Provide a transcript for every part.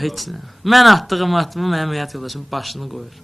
Heç nə. Mən atdığım atımı mənim həyat yoldaşım başını qoyur.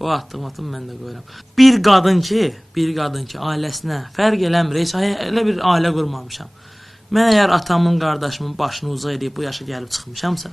O atdığım atımı mən də qoyuram. Bir qadın ki, bir qadın ki, ailəsinə fərq eləmir. Heç ay- elə bir ailə qurmamışam. Mən əgər atamın, qardaşımın başını uza edib bu yaşa gəlib çıxmışamsa,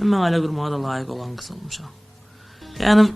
mən ailə qurmağa da layiq olan qız olmuşam. Yəni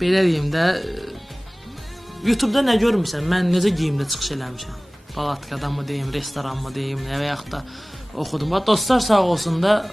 belə deyim də YouTube-da nə görmüsən? Mən necə geyimdə çıxış eləmişəm? Palatkadan mı deyim, restoranmı deyim, nə və yaxud da oxudum. Dostlar sağ olsun da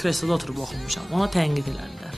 kresloda oturub oxumuşam. Ona tənqid elədilər.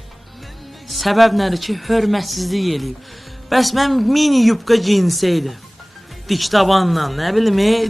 Səbəb nədir ki, hörmətsizlik eləyib. Bəs mən mini yubka giyinsəydim, dik tabanla, nə bilim, e,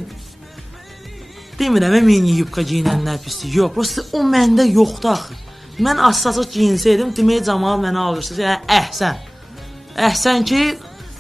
demirəm e, mini yubka giyinənlər pisdir. Yox, prosta o məndə yoxdur axı. Mən asasız giyinsəydim, demək cəmaət mənə alqışlasın. Yəni əhsən. Əhsən ki,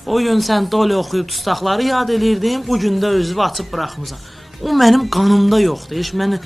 o gün sən dole oxuyub tustaqları yad eləyirdin, bu gün də özünü açıb buraxmısan. O mənim qanımda yoxdur. Heç məni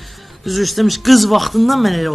üzr istəmiş qız vaxtından mən elə